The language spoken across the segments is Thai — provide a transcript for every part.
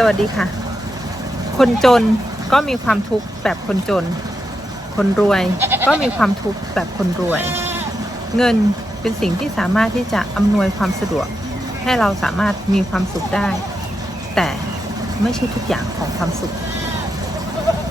สวัสดีค่ะ คนจนก็มีความทุกข์แบบคนจน คนรวยก็มีความทุกข์แบบคนรวย เงินเป็นสิ่งที่สามารถที่จะอำนวยความสะดวก ให้เราสามารถมีความสุขได้ แต่ไม่ใช่ทุกอย่างของความสุข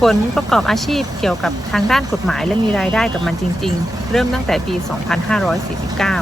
ผลประกอบอาชีพเกี่ยวกับทางด้านกฎหมายและมีรายได้กับมันจริง ๆ เริ่มตั้งแต่ปี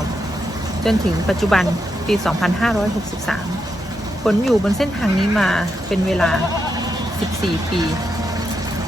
2549 จนถึงปัจจุบันปี 2563 ผลอยู่บนเส้นทางนี้มาเป็นเวลา 14 ปี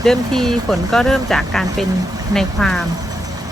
เดิมทีฝนก็เริ่มจากการเป็นในความ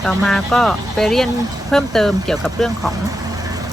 ต่อมาก็ไปเรียนเพิ่มเติมเกี่ยวกับเรื่องของ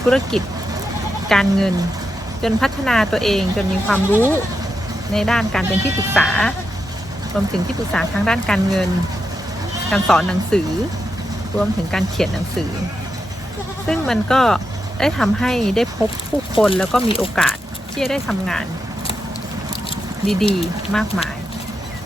ธุรกิจการเงิน จนพัฒนาตัวเองจนมีความรู้ในด้านการเป็นที่ปรึกษารวมถึงที่ปรึกษาทางด้านการเงิน การสอนหนังสือ รวมถึงการเขียนหนังสือ ซึ่งมันก็ได้ทำให้ได้พบผู้คนแล้วก็มีโอกาส ที่จะได้ทำงานดีๆ มากมาย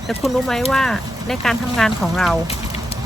แต่คุณรู้ไหมว่าในการทำงานของเรา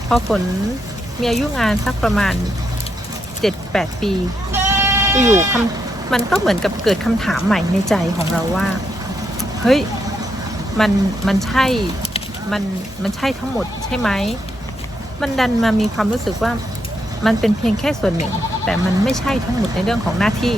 พอฝนมีอายุงานสักประมาณ 7-8 ปี อยู่คำมันก็เหมือนกับเกิดคำถามใหม่ในใจของเราว่า เฮ้ย มันมันใช่ มันมันใช่ทั้งหมดใช่ไหม มันดันมามีความรู้สึกว่ามันเป็นเพียงแค่ส่วนหนึ่ง แต่มันไม่ใช่ทั้งหมดในเรื่องของหน้าที่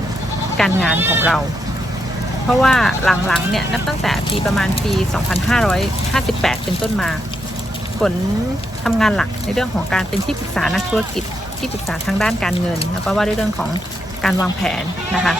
การงานของเรา เพราะว่าหลังๆเนี่ยนับตั้งแต่ปีประมาณปี 2558 เป็นต้นมาผลทำงานหลักในเรื่องของการเป็นที่ปรึกษานักธุรกิจที่ปรึกษาทางด้านการเงิน แล้วก็ว่าด้วยเรื่องของการวางแผนนะคะ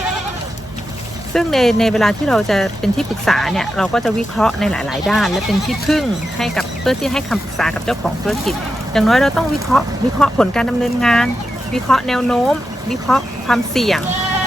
ซึ่งในในเวลาที่เราจะเป็นที่ปรึกษาเนี่ยเราก็จะวิเคราะห์ในหลาย ๆ ด้าน และเป็นที่พึ่งให้กับเพื่อที่ให้คำปรึกษากับเจ้าของธุรกิจ อย่างน้อยเราต้องวิเคราะห์วิเคราะห์ผลการดำเนินงาน วิเคราะห์แนวโน้ม วิเคราะห์ความเสี่ยง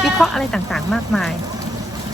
วิเคราะห์อะไรต่างๆ มากมาย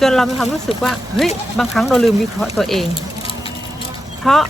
จนเรามีความรู้สึกว่าเฮ้ยบางครั้งเราลืมวิเคราะห์ตัวเอง เพราะ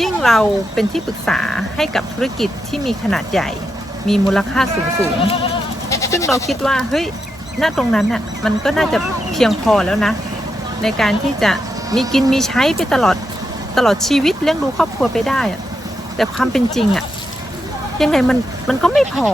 ยิ่งเราเป็นที่ปรึกษาให้กับธุรกิจที่มีขนาดใหญ่ มีมูลค่าสูงสูงๆซึ่งเราคิดว่าเฮ้ยณตรงนั้นน่ะมันก็น่าจะเพียงพอแล้วนะ ในการที่จะมีกินมีใช้ไปตลอดตลอดชีวิตเลี้ยงดูครอบครัวไปได้อะแต่ความเป็นจริงอะยังไงมันมันก็ไม่พอ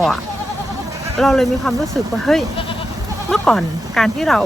เราเลยมีความรู้สึกว่าเฮ้ย เมื่อก่อนการที่เรา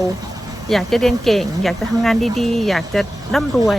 อยากจะเรียนเก่ง อยากจะทำงานดีๆ อยากจะร่ำรวย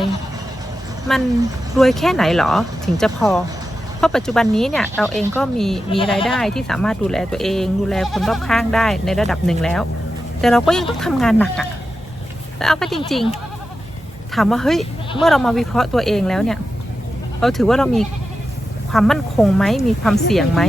มันรวยแค่ไหนหรอถึงจะพอ เพราะปัจจุบันนี้เนี่ยเราเองก็มีมีรายได้ที่สามารถดูแลตัวเอง ดูแลคนรอบข้างได้ในระดับหนึ่งแล้ว แต่เราก็ยังต้องทำงานหนักอะ่ะแล้วเอาก็จริง ๆ ถามว่าเฮ้ยเมื่อเรามาวิเคราะห์ตัวเองแล้วเนี่ย เราถือว่าเรามีความมั่นคงไหมมีความเสี่ยงไหม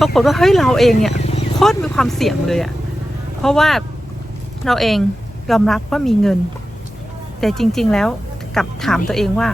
ปรากฏว่าเฮ้ยเราเองเนี่ยโคตรมีความเสี่ยงเลยอะ่ะเพราะว่าเราเอง ยอมรับว่ามีเงิน แต่จริง ๆ แล้วกลับถามตัวเองว่า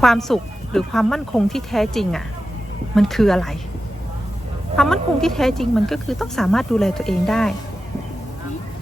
ความสุขหรือความมั่นคงที่แท้จริงอะ่ะ มันคืออะไร ความมั่นคงที่แท้จริงมันก็คือต้องสามารถดูแลตัวเองได้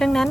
ดังนั้น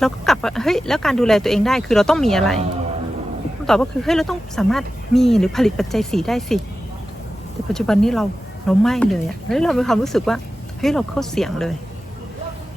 เราก็กลับว่าเฮ้ยแล้วการดูแลตัวเองได้คือเราต้องมีอะไรคำตอบก็คือเฮ้ยเราต้องสามารถมีหรือผลิตปัจจัยสีได้สิแต่ปัจจุบันนี้เราเราไม่เลยอะแล้วเรามีความรู้สึกว่าเฮ้ยเราเข้าเสี่ยงเลย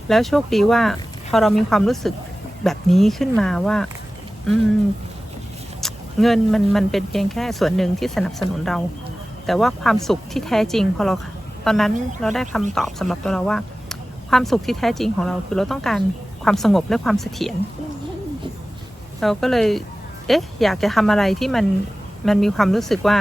แล้วโชคดีว่าพอเรามีความรู้สึกแบบนี้ขึ้นมาว่า อืม เงินมันมันเป็นเพียงแค่ส่วนหนึ่งที่สนับสนุนเรา แต่ว่าความสุขที่แท้จริง พอเราตอนนั้นเราได้คำตอบสำหรับตัวเราว่า ความสุขที่แท้จริงของเราคือเราต้องการความสงบและความเสถียรเราก็เลย เอ๊ะ อยากจะทำอะไรที่มันมันมีความรู้สึกว่า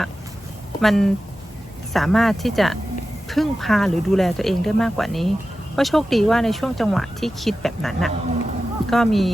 มันสามารถที่จะพึ่งพาหรือดูแลตัวเองได้มากกว่านี้ ก็โชคดีว่าในช่วงจังหวะที่คิดแบบนั้นน่ะก็มี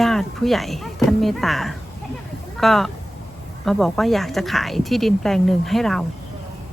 ญาติผู้ใหญ่ท่านเมตตา ก็มาบอกว่าอยากจะขายที่ดินแปลงหนึ่งให้เรา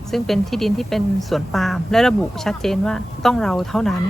ซึ่งเป็นที่ดินที่เป็นสวนปาล์มและระบุชัดเจนว่าต้องเราเท่านั้น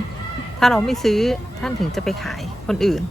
ถ้าเราไม่ซื้อท่านถึงจะไปขายคนอื่น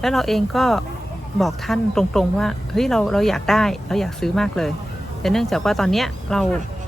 แล้วเราเองก็บอกท่านตรงๆว่าเฮ้ยเราเราอยากได้เราอยากซื้อมากเลย แต่เนื่องจากว่าตอนเนี้ยเรา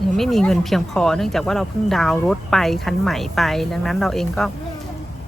ยังไม่มีเงินเพียงพอ เนื่องจากว่าเราเพิ่งดาวรถไปคันใหม่ไป ดังนั้นเราเองก็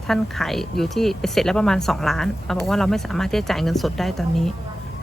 ท่านขายอยู่ที่ไปเสร็จแล้วประมาณ 2 ล้าน เราบอกว่าเราไม่สามารถที่จะจ่ายเงินสดได้ตอนนี้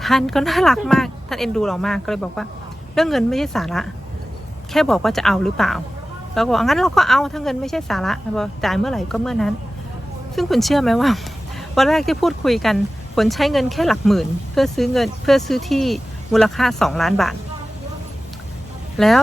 ท่านก็น่ารักมาก ท่านเอ็นดูเรามากก็เลยบอกว่า เรื่องเงินไม่ใช่สาระ แค่บอกว่าจะเอาหรือเปล่าเราก็บอกงั้นเราก็เอาถ้าเงินไม่ใช่สาระเราบอกจ่ายเมื่อไหร่ก็เมื่อนั้น ซึ่งคุณเชื่อไหมว่า วันแรกที่พูดคุยกันผลใช้เงินแค่หลักหมื่น เพื่อซื้อเงินเพื่อซื้อที่มูลค่า 2 ล้านบาท แล้ว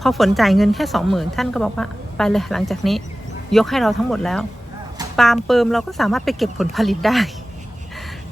พอฝนจ่ายเงินแค่สองหมื่นท่านก็บอกว่าไปเลยหลังจากนี้ ยกให้เราทั้งหมดแล้ว ปาล์มเปิมเราก็สามารถไปเก็บผลผลิตได้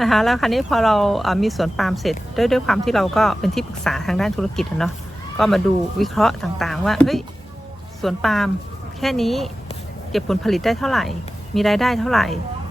นะคะแล้วคราวนี้พอเราเอ่อมีสวนปาล์มเสร็จด้วยด้วยความที่เราก็เป็นที่ปรึกษาทางด้านธุรกิจเนาะก็มาดูวิเคราะห์ต่างๆ ว่าเฮ้ยสวนปาล์มแค่นี้เก็บผลผลิตได้เท่าไหร่ มีรายได้เท่าไหร่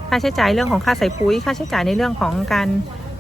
ค่าใช้จ่ายเรื่องของค่าใส่ปุ๋ย ค่าใช้จ่ายในเรื่องของการ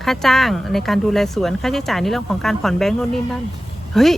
ค่าจ้างในการดูแลสวนค่าใช้จ่ายในเรื่องของการผ่อนแบงก์นู่นนี่นั่นเฮ้ย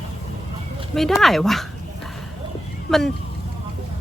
ไม่ได้วะมัน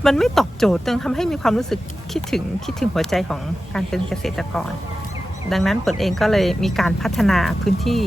มันไม่ตอบโจทย์จึงทำให้มีความรู้สึกคิดถึงคิดถึงหัวใจของการเป็นเกษตรกร ดังนั้นผลเองก็เลยมีการพัฒนาพื้นที่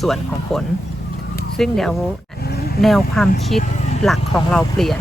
สวนของผล ซึ่งเดี๋ยวแนวความคิดหลักของเราเปลี่ยน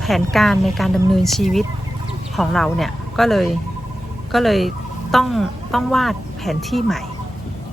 แผนการในการดำเนินชีวิตของเราเนี่ยก็เลยก็เลยต้องต้องวาดแผนที่ใหม่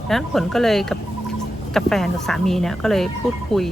ดังนั้นผลก็เลยกับ กับแฟนกับสามีเนี่ยก็เลยพูดคุย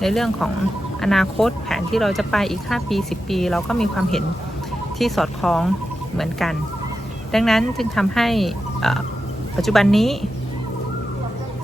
ในเรื่องของอนาคตแผนที่เราจะไปอีก 5 ปี 10 ปี เราก็มีความเห็นที่สอดคล้องเหมือนกัน ดังนั้นจึงทำให้ปัจจุบันนี้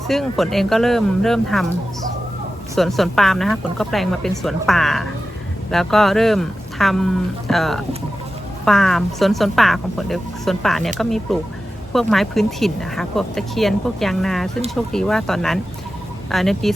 ซึ่งผลเองก็เริ่มเริ่มทำสวนสวนปาล์มนะคะผลก็แปลงมาเป็นสวนป่า แล้วก็เริ่มทำฟาร์มสวนสวนป่าของผลสวนป่าเนี่ยก็มีปลูก พวกไม้พื้นถิ่นนะคะ พวกตะเคียน พวกยางนา ซึ่งโชคดีว่าตอนนั้นเอ่อในปี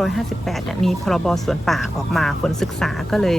2558เนี่ยมีพรบสวนป่าออกมาผลศึกษาก็เลย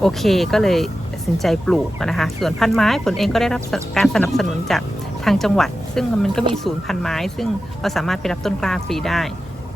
โอเคก็เลยตัดสินใจปลูกนะคะสวนพันไม้ผลเองก็ได้รับการสนับสนุนจากทางจังหวัด ซึ่งมันก็มีศูนย์พันไม้ ซึ่งเราสามารถไปรับต้นกล้าฟรีได้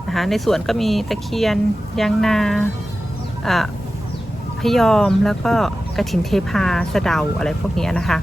นะคะในสวนก็มีตะเคียนยางนาอ่าพยอมแล้วก็กระถินเทพาสะเดาอะไรพวกนี้นะคะ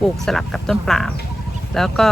ปลูกสลับกับต้นปาล์ม แล้วก็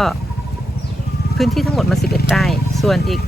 พื้นที่ทั้งหมดมา 11 ไร่ ส่วนอีก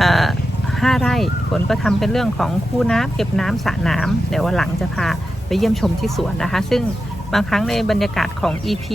อ5ไร่ฝนก็ทำเป็นเรื่องของคูน้ำเก็บน้ำสระน้ำเดี๋ยววันหลังจะพาไปเยี่ยมชมที่สวนนะคะ ซึ่งบางครั้งในบรรยากาศของ EP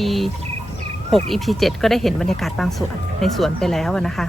6 EP 7 ก็ได้เห็นบรรยากาศบางส่วนในสวนไปแล้วนะคะ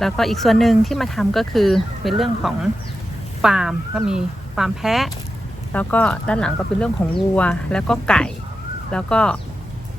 แล้วก็อีกส่วนหนึ่งที่มาทำก็คือเป็นเรื่องของฟาร์มก็มีฟาร์มแพะ แล้วก็ด้านหลังก็เป็นเรื่องของวัว แล้วก็ไก่ แล้วก็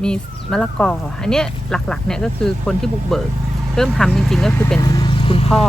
มีมะละกอ อันเนี้ยหลักๆเนี่ยก็คือคนที่บุกเบิก เริ่มทำจริงๆก็คือเป็นคุณพ่อ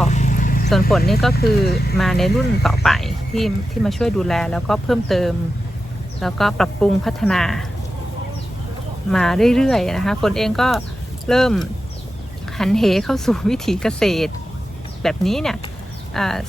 ส่วนผลเนี่ยก็คือมาในรุ่นต่อไปที่ที่มาช่วยดูแลแล้วก็เพิ่มเติม แล้วก็ปรับปรุงพัฒนา มาเรื่อยๆนะคะฝนเองก็เริ่มหันเหเข้าสู่วิถีเกษตร แบบนี้เนี่ย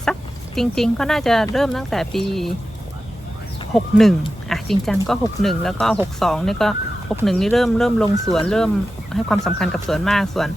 สักจริง ๆ ก็น่าจะเริ่มตั้งแต่ปี 61อะจริงจังก็ 61 แล้วก็ 62เนี่ยก็ 61นี่เริ่มเริ่มลงสวนเริ่มให้ความสำคัญกับสวนมากส่วน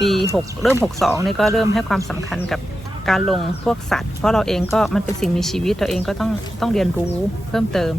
ปี6เริ่ม62เนี่ก็เริ่มให้ความสำคัญกับการลงพวกสัตว์ เพราะเราเองก็มันเป็นสิ่งมีชีวิตเราเองก็ต้องต้องเรียนรู้เพิ่มเติม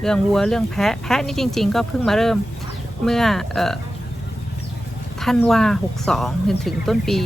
เรื่องวัวเรื่องแพะแพะนี่จริง ๆ ก็เพิ่งมาเริ่มเมื่อเอ่อท่านว่า62จนถึงต้นปี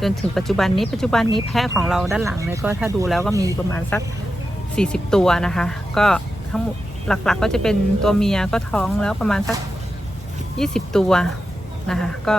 จนถึงปัจจุบันนี้ปัจจุบันนี้แพะของเราด้านหลังเนี่ยก็ถ้าดูแล้วก็มีประมาณสัก 40 ตัวนะคะ ก็ทั้งหมด หลักๆก็จะเป็นตัวเมียก็ท้องแล้วประมาณสัก 20 ตัวนะคะ ก็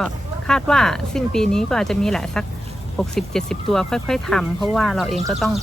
คาดว่าสิ้นปีนี้ก็อาจจะมีแหละสัก 60-70 ตัวค่อย ๆทำเพราะว่าเราเองก็ต้อง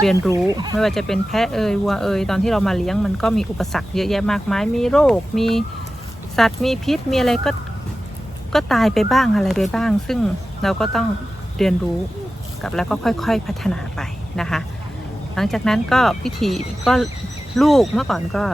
เรียนรู้ไม่ว่าจะเป็นแพะเอยวัวเอยตอนที่เรามาเลี้ยงมันก็มีอุปสรรคเยอะแยะมากมาย มีโรค มีสัตว์มีพิษมีอะไรก็ก็ตายไปบ้างอะไรไปบ้าง ซึ่งเราก็ต้องเรียนรู้กับแล้วก็ค่อยๆพัฒนาไปนะคะ หลังจากนั้นก็พิธีก็ ลูกเมื่อก่อนก็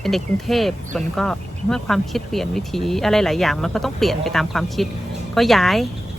เป็นเด็กกรุงเทพฝนก็เมื่อความคิดเปลี่ยนวิถีอะไรหลายอย่างมันก็ต้องเปลี่ยนไปตามความคิด ก็ย้าย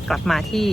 กลับมาที่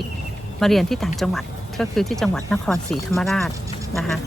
มาเรียนที่ต่างจังหวัดก็คือที่จังหวัดนครศรีธรรมราชนะคะ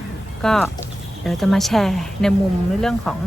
ก็เดี๋ยวจะมาแชร์ในมุมในเรื่องของ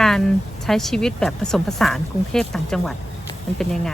การใช้ชีวิตแบบผสมผสานกรุงเทพต่างจังหวัดมันเป็นยังไง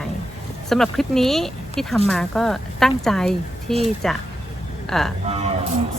สำหรับคลิปนี้ที่ทำมาก็ตั้งใจที่จะ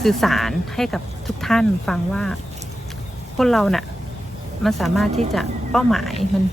สื่อสารให้กับทุกท่านฟังว่า คนเราเน่ะมันสามารถที่จะเป้าหมายมัน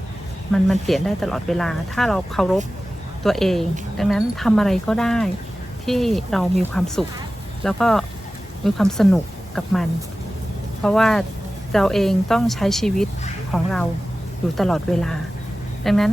มันมันเปลี่ยนได้ตลอดเวลา ถ้าเราเคารพตัวเอง ดังนั้นทำอะไรก็ได้ที่เรามีความสุข แล้วก็มีความสนุกกับมัน เพราะว่าเราเองต้องใช้ชีวิตของเราอยู่ตลอดเวลา ดังนั้น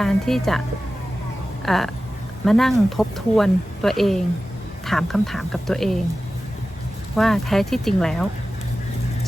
การที่จะเอ่อมานั่งทบทวนตัวเอง ถามคำถามกับตัวเอง ว่าแท้ที่จริงแล้ว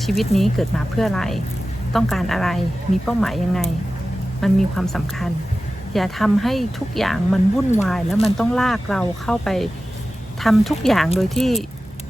ชีวิตนี้เกิดมาเพื่ออะไร ต้องการอะไรมีเป้าหมายยังไง มันมีความสำคัญ อย่าทำให้ทุกอย่างมันวุ่นวาย แล้วมันต้องลากเราเข้าไปทำทุกอย่างโดยที่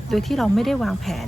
โดยที่เราไม่ได้วางแผน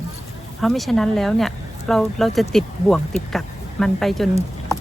เพราะไม่ฉะนั้นแล้วเนี่ยเราเราจะติดบ่วงติดกับมันไปจน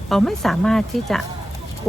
เราไม่สามารถที่จะ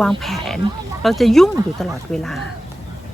วางแผน เราจะยุ่งอยู่ตลอดเวลา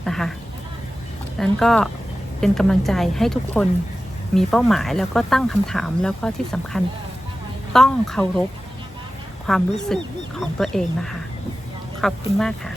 นะคะนั้นก็เป็นกำลังใจให้ทุกคน มีเป้าหมายแล้วก็ตั้งคำถามแล้วก็ที่สำคัญต้องเคารพความรู้สึกของตัวเองนะคะ ขอบคุณมากค่ะ